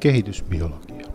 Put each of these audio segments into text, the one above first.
Kehitysbiologia.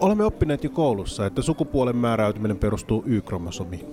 Olemme oppineet jo koulussa, että sukupuolen määräytyminen perustuu Y-kromosomiin.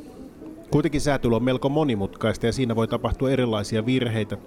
Kuitenkin säätely on melko monimutkaista ja siinä voi tapahtua erilaisia virheitä,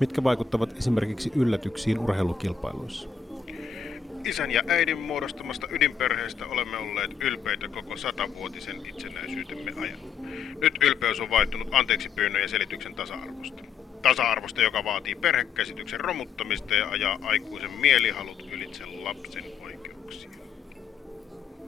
mitkä vaikuttavat esimerkiksi yllätyksiin urheilukilpailuissa. Isän ja äidin muodostamasta ydinperheestä olemme olleet ylpeitä koko satavuotisen itsenäisyytemme ajan. Nyt ylpeys on vaihtunut anteeksi pyynnön ja selityksen tasa-arvosta. Tasa-arvosta, joka vaatii perhekäsityksen romuttamista ja ajaa aikuisen mielihalut ylitse lapsen oikeuksia.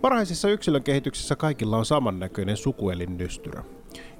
Varhaisessa yksilön kehityksessä kaikilla on samannäköinen sukuelinnystyrä,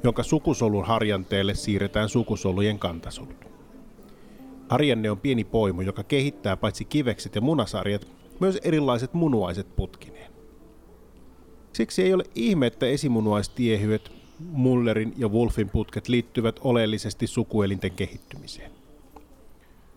jonka sukusolun harjanteelle siirretään sukusolujen kantasolut. Harjanne on pieni poimu, joka kehittää paitsi kivekset ja munasarjat, myös erilaiset munuaiset putkineen. Siksi ei ole ihme, että esimunuaistiehyöt, Mullerin ja Wolfin putket liittyvät oleellisesti sukuelinten kehittymiseen.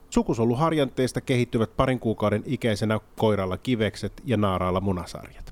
Sukusoluharjanteesta kehittyvät parin kuukauden ikäisenä koiralla kivekset ja naaraalla munasarjat.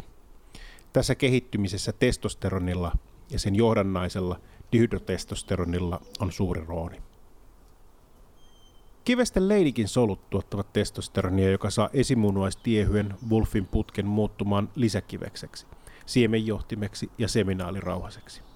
Tässä kehittymisessä testosteronilla ja sen johdannaisella dihydrotestosteronilla on suuri rooli. Kivesten leidikin solut tuottavat testosteronia, joka saa esimunuaistiehyön Wolfin putken muuttumaan lisäkivekseksi, siemenjohtimeksi ja seminaalirauhaseksi.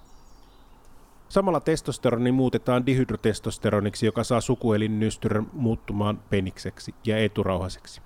Samalla testosteroni muutetaan dihydrotestosteroniksi, joka saa sukuelinnystyrän muuttumaan penikseksi ja eturauhaseksi.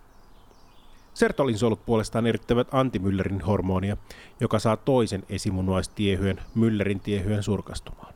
Sertolinsolut puolestaan erittävät antimyllerin hormonia, joka saa toisen esimunuaistiehyön myllerin tiehyön surkastumaan.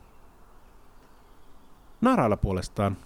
Naarailla puolestaan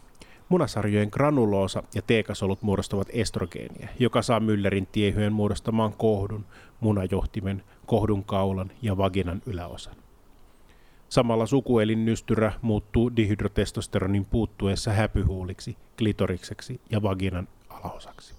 munasarjojen granuloosa ja teekasolut muodostavat estrogeenia, joka saa myllerin tiehyön muodostamaan kohdun, munajohtimen, kohdun kaulan ja vaginan yläosan. Samalla sukuelinnystyrä muuttuu dihydrotestosteronin puuttuessa häpyhuuliksi, klitorikseksi ja vaginan alaosaksi.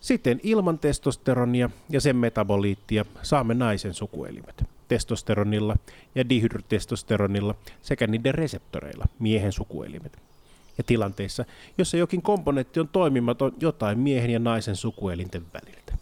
Sitten ilman testosteronia ja sen metaboliittia saamme naisen sukuelimet testosteronilla ja dihydrotestosteronilla sekä niiden reseptoreilla miehen sukuelimet. Ja tilanteissa, jossa jokin komponentti on toimimaton jotain miehen ja naisen sukuelinten väliltä.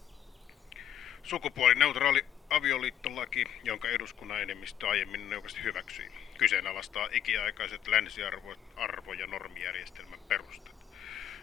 Sukupuolineutraali avioliittolaki, jonka eduskunnan enemmistö aiemmin neuvasti hyväksyi, kyseenalaistaa ikiaikaiset länsiarvo- ja normijärjestelmän perustat.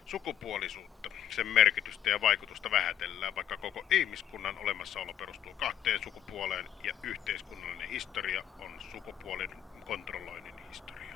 Sukupuolisuutta, sen merkitystä ja vaikutusta vähätellään, vaikka koko ihmiskunnan olemassaolo perustuu kahteen sukupuoleen ja yhteiskunnallinen historia on sukupuolin kontrolloinnin historiaa.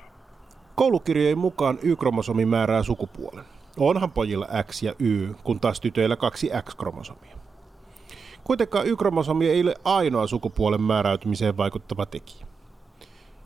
Koulukirjojen mukaan Y-kromosomi määrää sukupuolen. Onhan pojilla X ja Y, kun taas tytöillä kaksi X-kromosomia. Kuitenkaan Y-kromosomi ei ole ainoa sukupuolen määräytymiseen vaikuttava tekijä.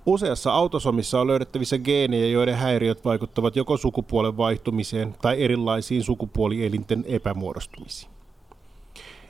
Useassa autosomissa on löydettävissä geenejä, joiden häiriöt vaikuttavat joko sukupuolen vaihtumiseen tai erilaisiin sukupuolielinten epämuodostumisiin.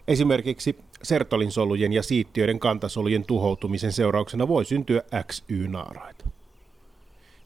Esimerkiksi sertolinsolujen ja siittiöiden kantasolujen tuhoutumisen seurauksena voi syntyä XY-naaraita.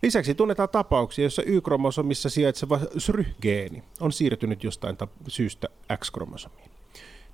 Lisäksi tunnetaan tapauksia, joissa Y-kromosomissa sijaitseva SRY-geeni on siirtynyt jostain syystä X-kromosomiin.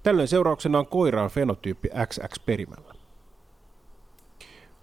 Tällöin seurauksena on koiraan fenotyyppi XX-perimällä.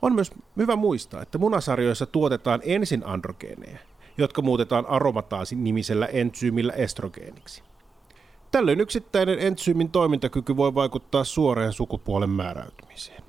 On myös hyvä muistaa, että munasarjoissa tuotetaan ensin androgeeneja, jotka muutetaan aromataasin nimisellä entsyymillä estrogeeniksi. Tällöin yksittäinen entsyymin toimintakyky voi vaikuttaa suoraan sukupuolen määräytymiseen.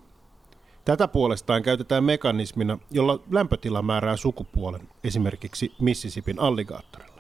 Tätä puolestaan käytetään mekanismina, jolla lämpötila määrää sukupuolen, esimerkiksi Mississippin alligaattorilla.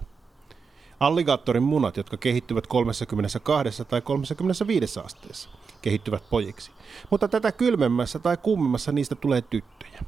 Alligaattorin munat, jotka kehittyvät 32 tai 35 asteessa, kehittyvät pojiksi. Mutta tätä kylmemmässä tai kuumemmassa niistä tulee tyttöjä.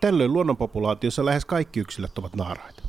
Tällöin luonnonpopulaatiossa lähes kaikki yksilöt ovat naaraita.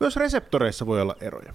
Myös reseptoreissa voi olla eroja.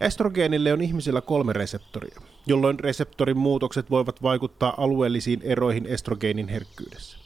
Estrogeenille on ihmisillä kolme reseptoria, jolloin reseptorin muutokset voivat vaikuttaa alueellisiin eroihin estrogeenin herkkyydessä.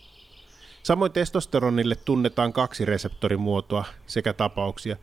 Samoin testosteronille tunnetaan kaksi reseptorimuotoa sekä tapauksia,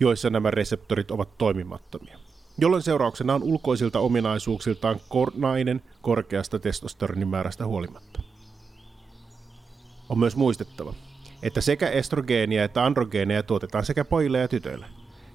joissa nämä reseptorit ovat toimimattomia, jolloin seurauksena on ulkoisilta ominaisuuksiltaan kor- nainen korkeasta testosteronimäärästä huolimatta. On myös muistettava, että sekä estrogeenia että androgeenia tuotetaan sekä pojille ja tytöille,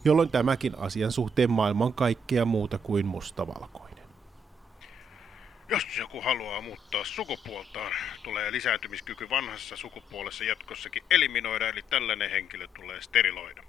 jolloin tämäkin asian suhteen maailma on kaikkea muuta kuin mustavalkoinen. Jos joku haluaa muuttaa sukupuoltaan, tulee lisääntymiskyky vanhassa sukupuolessa jatkossakin eliminoida, eli tällainen henkilö tulee steriloida.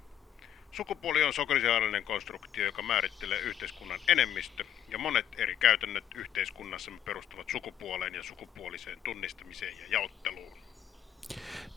Sukupuoli on sokosiaalinen konstruktio, joka määrittelee yhteiskunnan enemmistö, ja monet eri käytännöt yhteiskunnassamme perustuvat sukupuoleen ja sukupuoliseen tunnistamiseen ja jaotteluun.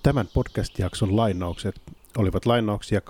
Tämän podcast-jakson lainaukset olivat lainauksia 8.6.2016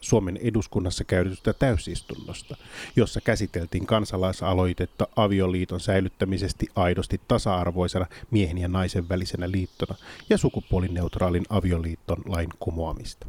Suomen eduskunnassa käydystä täysistunnosta, jossa käsiteltiin kansalaisaloitetta avioliiton säilyttämisesti aidosti tasa-arvoisena miehen ja naisen välisenä liittona ja sukupuolineutraalin avioliiton lain kumoamista.